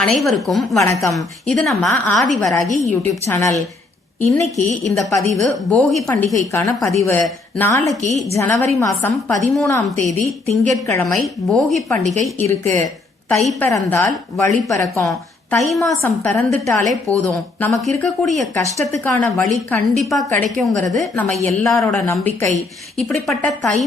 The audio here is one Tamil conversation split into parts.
அனைவருக்கும் வணக்கம். இது நம்ம ஆதிவராகி யூடியூப் சேனல். இன்னைக்கு இந்த பதிவு போகி பண்டிகைக்கான பதிவு. நாளைக்கு ஜனவரி மாசம் பதிமூணாம் தேதி திங்கட்கிழமை போகி பண்டிகை இருக்கு. தை பிறந்தால் வழி பிறக்கும். தை மாசம் பிறந்துட்டாலே போதும். நமக்கு இருக்கக்கூடிய கஷ்டத்துக்கான வழி கண்டிப்பா கிடைக்குங்கிறது நம்ம எல்லாரோட நம்பிக்கை. இப்படிப்பட்ட தை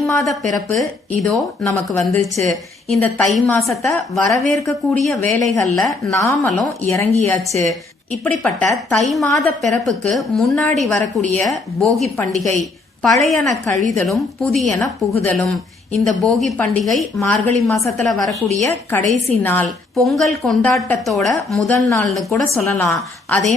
மாத பிறப்பு இதோ நமக்கு வந்துருச்சு. இந்த தை மாசத்தை வரவேற்கக்கூடிய வேலைகள்ல நாமளும் இறங்கியாச்சு. இப்படிப்பட்ட தை மாத பிறப்புக்கு முன்னாடி வரக்கூடிய போகி பண்டிகை. பழையன கழிதலும் புதியன புகுதலும். இந்த போகி பண்டிகை மார்கழி மாசத்துல வரக்கூடிய கடைசி நாள். பொங்கல் கொண்டாட்டத்தோட முதல் நாள்னு கூட சொல்லலாம். அதே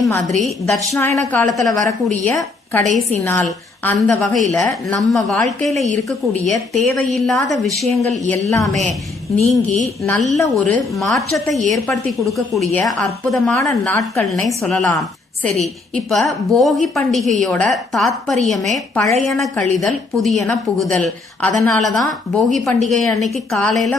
மாதிரி தட்சிணாயன காலத்துல வரக்கூடிய கடைசி நாள். அந்த வகையில நம்ம வாழ்க்கையில இருக்கக்கூடிய தேவையில்லாத விஷயங்கள் எல்லாமே நீங்கி நல்ல ஒரு மாற்றத்தை ஏற்படுத்தி கொடுக்கக்கூடிய அற்புதமான நாட்கள்னே சொல்லலாம். சரி இப்ப போகி பண்டிகையோட தாத்பரியமே பழையன கழிதல் புதியன புகுதல். அதனாலதான் போகி பண்டிகை அன்னைக்கு காலையில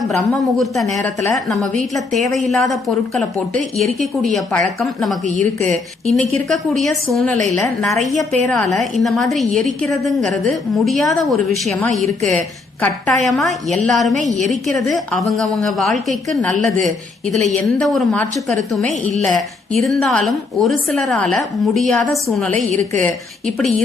பிரம்ம முகூர்த்த நேரத்துல நம்ம வீட்டுல தேவையில்லாத பொருட்களை போட்டு எரிக்கக்கூடிய பழக்கம் நமக்கு இருக்கு. இன்னைக்கு இருக்கக்கூடிய சூழ்நிலையில நிறைய பேரால இந்த மாதிரி எரிக்கிறதுங்கிறது முடியாத ஒரு விஷயமா இருக்கு. கட்டாயமா எல்லாருமே எரிக்கிறது அவங்கவங்க வாழ்க்கைக்கு நல்லது. இதுல எந்த ஒரு மாற்று கருத்துமே இல்ல. இருந்தாலும் ஒரு சிலரால முடியாத சூழ்நிலை இருக்கு. இப்படி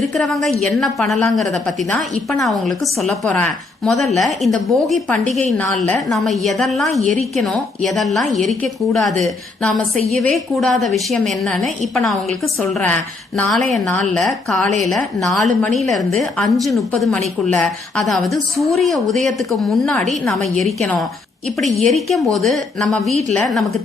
இருக்கிறவங்க என்ன பண்ணலாங்கிறத பத்தி தான் இப்ப நான் உங்களுக்கு சொல்ல போறேன். முதல்ல இந்த போகி பண்டிகை நாள்ல நாம எதெல்லாம் எரிக்கணும் எதெல்லாம் எரிக்க கூடாது நாம செய்யவே கூடாத விஷயம் என்னன்னு இப்ப நான் உங்களுக்கு சொல்றேன். நாளைய நாள்ல காலையில நாலு மணில இருந்து அஞ்சு முப்பது மணிக்குள்ள அதாவது சூரிய உதயத்துக்கு முன்னாடி நாம எரிக்கணும். இப்படி எரிக்கும் போது நம்ம வீட்டில் நமக்கு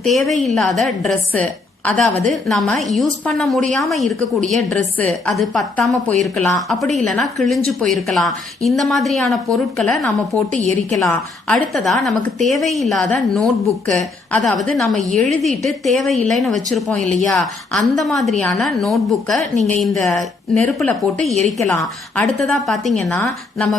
தேவையில்லாத ட்ரெஸ்ஸு அதாவது நம்ம யூஸ் பண்ண முடியாம இருக்கக்கூடிய ட்ரெஸ் அது பத்தாம போயிருக்கலாம். அப்படி இல்லைன்னா கிழிஞ்சு போயிருக்கலாம். இந்த மாதிரியான பொருட்களை நம்ம போட்டு எரிக்கலாம். அடுத்ததா நமக்கு தேவையில்லாத நோட் புக்கு அதாவது நம்ம எழுதிட்டு தேவையில்லைன்னு வச்சிருப்போம் இல்லையா? அந்த மாதிரியான நோட் புக்கை நீங்க இந்த நெருப்புல போட்டு எரிக்கலாம். அடுத்ததா பாத்தீங்கன்னா நம்ம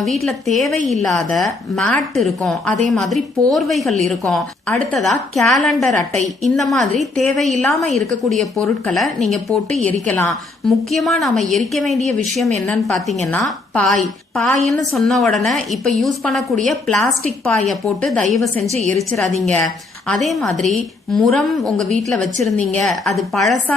வீட்டுல தேவையில்லாத மேட் இருக்கும். அதே மாதிரி போர்வைகள் இருக்கும். அடுத்ததா கேலண்டர் அட்டை. இந்த மாதிரி தேவையில்லாம இருக்கக்கூடிய பொருட்களை நீங்க போட்டு எரிக்கலாம். முக்கியமா நாம எரிக்க வேண்டிய விஷயம் என்னன்னு பாத்தீங்கன்னா பாய். பாயின்னு சொன்ன உடனே இப்ப யூஸ் பண்ணக்கூடிய பிளாஸ்டிக் பாயை போட்டு தயவு செஞ்சு எரிச்சிடாதீங்க. அதே மாதிரி முரம் உங்க வீட்டுல வச்சிருந்தீங்க. அது பழசா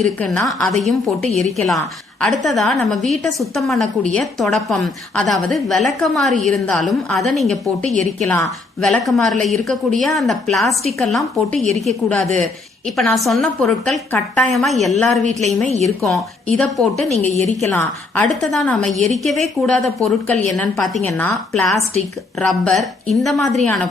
இருக்குன்னா அதையும் போட்டு எரிக்கலாம். அடுத்ததா நம்ம வீட்டை சுத்தம் பண்ணக்கூடிய தொடப்பம். அதாவது விளக்கமாறு இருந்தாலும் அதை நீங்க போட்டு எரிக்கலாம். விளக்கமாறுல இருக்கக்கூடிய அந்த பிளாஸ்டிக் எல்லாம் போட்டு எரிக்க கூடாது இப்ப நான் சொன்ன பொருட்கள் கட்டாயமா எல்லார் வீட்லயுமே இருக்கும். இத போட்டு நீங்க எரிக்கலாம். அடுத்ததா நாம எரிக்கவே கூடாத பொருட்கள் என்னன்னு பாத்தீங்கன்னா பிளாஸ்டிக் ரப்பர் இந்த மாதிரியான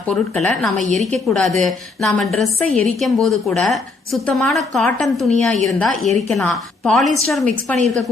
பொருட்களை நாம எரிக்க கூடாது நாம ட்ரெஸ்ஸை எரிக்கும் போது கூட சுத்தமான காட்டன் துணியா இருந்தா எரிக்கலாம். பாலிஸ்டர் மிக்ஸ்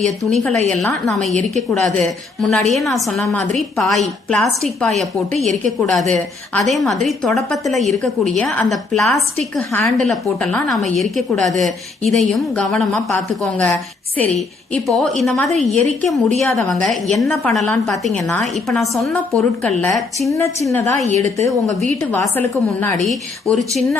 பண்ணியிருக்கக்கூடிய துணிகளை எல்லாம் நாம எரிக்கக்கூடாது. முன்னாடியே நான் சொன்ன மாதிரி பாய் பிளாஸ்டிக் பாயை போட்டு எரிக்கக்கூடாது. அதே மாதிரி தொடப்பத்துல இருக்கக்கூடிய அந்த பிளாஸ்டிக் ஹேண்டில் போட்டெல்லாம் நாம எரிக்கக்கூடாது. இதையும் கவனமா பாத்துக்கோங்க சரி இப்போ இந்த மாதிரி எரிக்க முடியாதவங்க என்ன பண்ணலாம்னு பாத்தீங்கன்னா இப்ப நான் சொன்ன பொருட்கள்ல சின்ன சின்னதா எடுத்து உங்க வீட்டு வாசலுக்கு முன்னாடி ஒரு சின்ன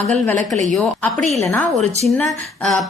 அகல் விளக்குலையோ அப்படி இல்லைன்னா ஒரு சின்ன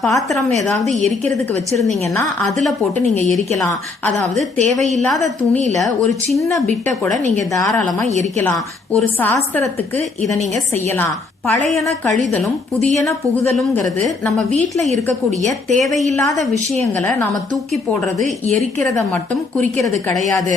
பாத்திரம் ஏதாவது எரிக்கிறதுக்கு வச்சிருந்தீங்கன்னா அதுல போட்டு நீங்க எரிக்கலாம். அதாவது தேவையில்லாத துணியில ஒரு சின்ன பிட்டை கூட நீங்க தாராளமா எரிக்கலாம். ஒரு சாஸ்திரத்துக்கு இதை நீங்க செய்யலாம். பழையன கழிதலும் புதியன புகுதலும்ங்கிறது நம்ம வீட்டில் இருக்கக்கூடிய தேவையில்லாத விஷயங்களை நாம தூக்கி போடுறது எரிக்கிறத மட்டும் குறிக்கிறது கிடையாது.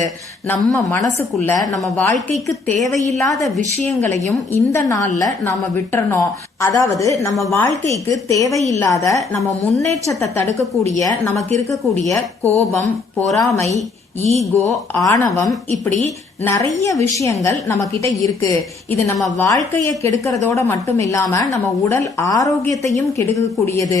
நம்ம மனசுக்குள்ள நம்ம வாழ்க்கைக்கு தேவையில்லாத விஷயங்களையும் இந்த நாள்ல நாம விட்டுறணும். அதாவது நம்ம வாழ்க்கைக்கு தேவையில்லாத நம்ம முன்னேற்றத்தை தடுக்கக்கூடிய நமக்கு இருக்கக்கூடிய கோபம் பொறாமை ஈகோ ஆணவம் இப்படி நிறைய விஷயங்கள் நம்ம கிட்ட இருக்கு. இது நம்ம வாழ்க்கையை கெடுக்கிறதோட மட்டும் இல்லாம நம்ம உடல் ஆரோக்கியத்தையும் கெடுக்கக்கூடியது.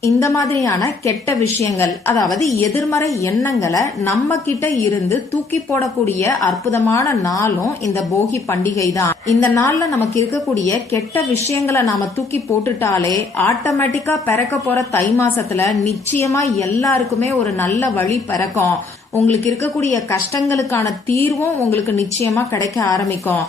இந்த மாதிரியான கெட்ட விஷயங்கள் அதாவது எதிர்மறை எண்ணங்களை நம்ம கிட்ட இருந்து தூக்கி போடக்கூடிய அற்புதமான நாளும் இந்த போகி பண்டிகை தான் இந்த நாள்ல நமக்கு இருக்கக்கூடிய கெட்ட விஷயங்களை நாம தூக்கி போட்டுட்டாலே ஆட்டோமேட்டிக்கா பிறக்க போற தை மாசத்துல நிச்சயமா எல்லாருக்குமே ஒரு நல்ல வழி பிறக்கும். உங்களுக்கு இருக்கக்கூடிய கஷ்டங்களுக்கான தீர்வும் உங்களுக்கு நிச்சயமா கிடைக்க ஆரம்பிக்கும்.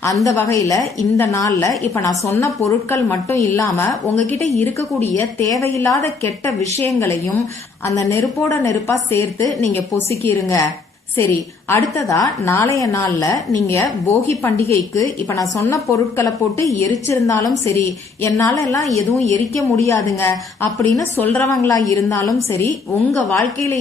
அந்த வகையில இந்த நாள்ல இப்ப நான் சொன்ன பொருட்கள் மட்டும் இல்லாம உங்ககிட்ட இருக்கக்கூடிய தேவையில்லாத கெட்ட விஷயங்களையும் அந்த நெருப்போட நெருப்பா சேர்த்து நீங்க பொசுக்கிருங்க. சரி அடுத்ததா நாளைய நாள்ல நீங்க போகி பண்டிகைக்கு இப்ப நான் சொன்ன பொருட்களை போட்டு எரிச்சிருந்தாலும் சரி என்னால எல்லாம் எதுவும் எரிக்க முடியாதுங்க அப்படின்னு சொல்றவங்களா இருந்தாலும் சரி உங்க வாழ்க்கையில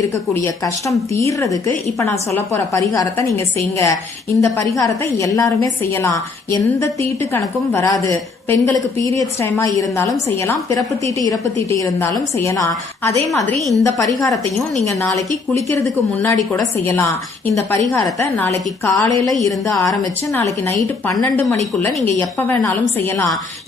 இருக்கக்கூடிய கஷ்டம் தீர்றதுக்கு இப்ப நான் சொல்ல போற பரிகாரத்தை நீங்க செய்யுங்க. இந்த பரிகாரத்தை எல்லாருமே செய்யலாம். எந்த தீட்டு கணக்கும் வராது. பெண்களுக்கு பீரியட்ஸ் டைமா இருந்தாலும் செய்யலாம். பிறப்பு தீட்டு இறப்பு தீட்டு இருந்தாலும் செய்யலாம். அதே மாதிரி இந்த பரிகாரத்தையும் நீங்க நாளைக்கு குளிக்கிறதுக்கு முன்னாடி கூட செய்யலாம். இந்த பரிகாரத்தை நாளைக்கு காலையில இருந்து ஆரம்பிச்சு நாளைக்கு நைட்டு பன்னெண்டு மணிக்குள்ள நீங்க எப்ப வேணாலும் செய்யலாம்.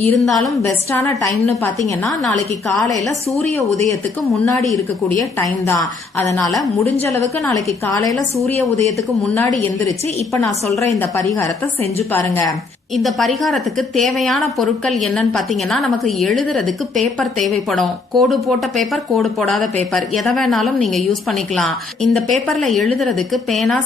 இருந்தாலும் பெஸ்டான டைம்னு பாத்தீங்கன்னா நாளைக்கு காலையில சூரிய உதயத்துக்கு முன்னாடி இருக்கக்கூடிய டைம் தான். அதனால முடிஞ்ச அளவுக்கு நாளைக்கு காலையில சூரிய உதயத்துக்கு முன்னாடி எந்திரிச்சு இப்ப நான் சொல்ற இந்த பரிகாரத்தை செஞ்சு பாருங்க. இந்த பரிகாரத்துக்கு தேவையான பொருட்கள் என்னன்னு பாத்தீங்கன்னா நமக்கு எழுதுறதுக்கு பேப்பர் தேவைப்படும். கோடு போட்ட பேப்பர் கோடு போடாத பேப்பர் எதை வேணாலும் நீங்க யூஸ் பண்ணிக்கலாம். இந்த பேப்பர்ல எழுதுறதுக்கு பேனா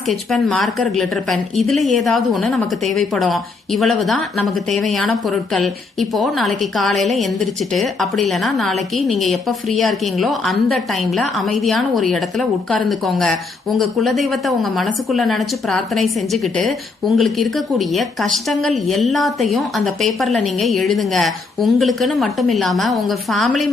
sketch pen marker glitter pen இதுல ஏதாவது ஒண்ணு நமக்கு தேவைப்படும். இவ்வளவுதான் நமக்கு தேவையான பொருட்கள். இப்போ நாளைக்கு காலையில எந்திரிச்சிட்டு அப்படி இல்லைன்னா நாளைக்கு நீங்க எப்ப ஃப்ரீயா இருக்கீங்களோ அந்த டைம்ல அமைதியான ஒரு இடத்துல உட்கார்ந்துக்கோங்க. உங்க குலதெய்வத்தை உங்க மனசுக்குள்ள நினைச்சு பிரார்த்தனை செஞ்சுக்கிட்டு உங்களுக்கு இருக்கக்கூடிய கஷ்டங்கள் எல்லாத்தையும் அந்த பேப்பர்ல நீங்க எழுதுங்க. உங்களுக்குன்னு மட்டும் இல்லாம உங்க ஃபேமிலி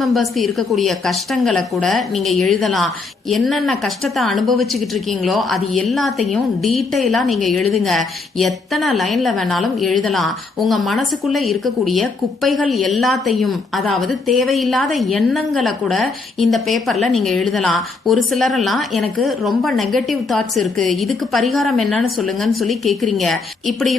மெம்பர்ஸ்க்கு இருக்கக்கூடிய கஷ்டங்களை கூட நீங்க எழுதலாம். என்னென்ன கஷ்டத்தை அனுபவிச்சுக்கிட்டு இருக்கீங்களோ அது எல்லாத்தையும் டீட்டெயிலா நீங்க எழுதுங்க. எத்தனை லைன்ல வேணாலும் எழுதலாம். உங்க மனசுக்குள்ள இருக்கக்கூடிய குப்பைகள் எல்லாத்தையும் அதாவது தேவையில்லாத எண்ணங்களை கூட இந்த பேப்பர்ல நீங்க எழுதலாம். ஒரு சிலரெல்லாம் எனக்கு ரொம்ப நெகட்டிவ் தாட்ஸ் இருக்கு. இதுக்கு பரிகாரம் என்னன்னு சொல்லுங்கன்னு சொல்லி கேக்குறீங்க. இப்படி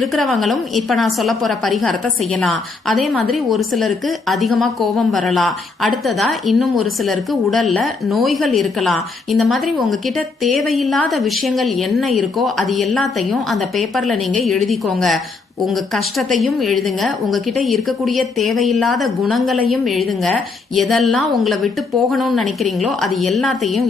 இருக்கிறவங்களும் இப்ப நான் சொல்ல போற பரிகாரத்தை செய்யலாம். அதே மாதிரி ஒரு சிலருக்கு அதிகமா கோபம் வரலாம் அடுத்ததா இன்னும் ஒரு சிலருக்கு உடல்ல நோய்கள் இருக்கலாம் இந்த மாதிரி உங்ககிட்ட தேவையில்லாத விஷயங்கள் என்ன இருக்கோ அது எல்லாத்தையும் அந்த பேப்பர்ல நீங்க எழுதிக்கோங்க. உங்க கஷ்டத்தையும் எழுதுங்க. உங்ககிட்ட இருக்கக்கூடிய தேவையில்லாத குணங்களையும் எழுதுங்க. எதெல்லாம் உங்களை விட்டு போகணும்னு நினைக்கிறீங்களோ அது எல்லாத்தையும்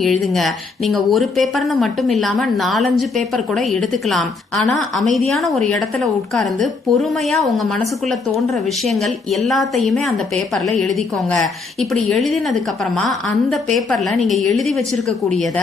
எழுதுங்க. நீங்க ஒரு பேப்பர்னு மட்டும் இல்லாம நாலஞ்சு பேப்பர் கூட எடுத்துக்கலாம். ஆனா அமைதியான ஒரு இடத்துல உட்கார்ந்து பொறுமையா உங்க மனசுக்குள்ள தோன்ற விஷயங்கள் எல்லாத்தையுமே அந்த பேப்பர்ல எழுதிக்கோங்க. இப்படி எழுதினதுக்கு அப்புறமா அந்த பேப்பர்ல நீங்க எழுதி வச்சிருக்க கூடியத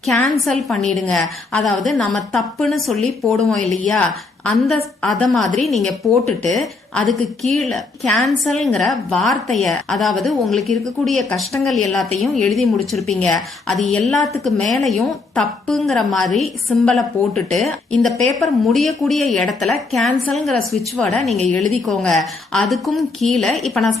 கேன்சல் பண்ணிடுங்க. அதாவது நம்ம தப்புன்னு சொல்லி போடுவோம் இல்லையா? அந்த அத மாதிரி நீங்க போட்டுட்டு அதுக்கு கீழே கேன்சல்ங்கிற வார்த்தைய அதாவது உங்களுக்கு இருக்கக்கூடிய கஷ்டங்கள் எல்லாத்தையும் எழுதி முடிச்சிருப்பீங்க. அது எல்லாத்துக்கு மேலையும் தப்புங்கிற மாதிரி சிம்பலை போட்டுட்டு இந்த பேப்பர் முடியக்கூடிய இடத்துல கேன்சல்ங்கிற சுவிட்ச் வேர்டை நீங்க எழுதிக்கோங்க. அதுக்கும் கீழே இப்ப நான்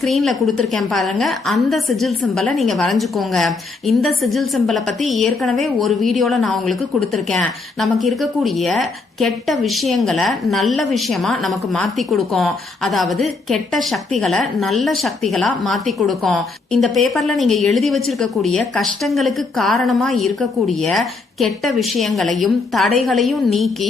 ஸ்கிரீன்ல கொடுத்துருக்கேன் பாருங்க அந்த சிஜில் சிம்பலை நீங்க வரைஞ்சுக்கோங்க. இந்த சிஜில் சிம்பலை பத்தி ஏற்கனவே ஒரு வீடியோல நான் உங்களுக்கு கொடுத்துருக்கேன். நமக்கு இருக்கக்கூடிய கெட்ட விஷயங்களை நல்ல விஷயமா நமக்கு மாத்தி கொடுக்கும். அதாவது கெட்ட சக்திகளை நல்ல சக்திகளா மாத்தி கொடுக்கும். இந்த பேப்பர்ல நீங்க எழுதி வச்சிருக்கக்கூடிய கஷ்டங்களுக்கு காரணமா இருக்கக்கூடிய கெட்ட விஷயங்களையும் தடைகளையும் நீக்கி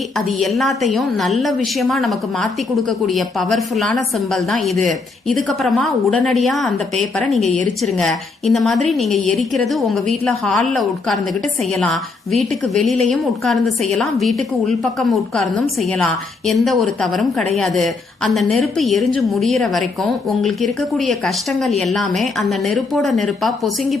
அது எல்லாத்தையும் நல்ல விஷயமா நமக்கு மாத்தி கொடுக்கக்கூடிய பவர்ஃபுல்லான சிம்பல் தான் இது. இதுக்கப்புறமா உடனடியா அந்த பேப்பரை நீங்க எரிச்சிருங்க. இந்த மாதிரி நீங்க எரிக்கிறது உங்க வீட்டுல ஹால்ல உட்கார்ந்துகிட்டு செய்யலாம். வீட்டுக்கு வெளியிலையும் உட்கார்ந்து செய்யலாம். வீட்டுக்கு உள்பக்கம் உட்கார்ந்தும் செய்யலாம். எந்த ஒரு தவறும் கிடையாது. அந்த நெருப்பு எரிஞ்சு முடியிற வரைக்கும் உங்களுக்கு இருக்கக்கூடிய கஷ்டங்கள் எல்லாமே அந்த நெருப்போட நெருப்பா பொசுங்கி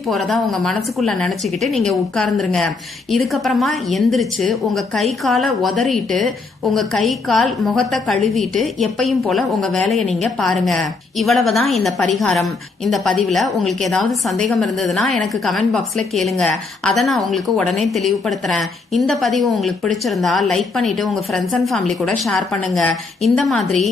போறதா உங்க மனசுக்குள்ள நினைச்சுக்கிட்டு நீங்க உட்கார்ந்துருங்க. இதுக்கு அதுக்கப்புறமா எந்திரிச்சு உங்க கை காலை உதறிட்டு உங்க கை கால் முகத்தை கழுவிட்டு எப்பையும் போல உங்க வேலையை நீங்க பாருங்க. இவ்வளவுதான் இந்த பரிகாரம். இந்த பதிவுல உங்களுக்கு ஏதாவது சந்தேகம் இருந்ததுன்னா எனக்கு கமெண்ட் பாக்ஸ்ல கேளுங்க. அதை நான் உங்களுக்கு உடனே தெளிவுபடுத்துறேன். இந்த பதிவு உங்களுக்கு பிடிச்சிருந்தா லைக் பண்ணிட்டு உங்க ஃப்ரெண்ட்ஸ் அண்ட் ஃபேமிலி கூட ஷேர் பண்ணுங்க. இந்த மாதிரி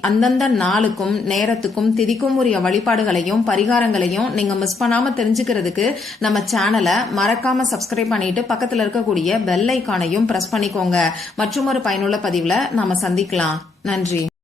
அந்தந்த நாளுக்கும் நேரத்துக்கும் திதிக்கும் உரிய வழிபாடுகளையும் பரிகாரங்களையும் நீங்க மிஸ் பண்ணாம தெரிஞ்சுக்கிறதுக்கு நம்ம சேனலை மறக்காம சப்ஸ்கிரைப் பண்ணிட்டு பக்கத்துல இருக்கக்கூடிய பெல் ஐக்கானையும் பிரஸ் பண்ணிக்கோங்க. மற்றும் ஒரு பயனுள்ள பதிவுல நாம சந்திக்கலாம். நன்றி.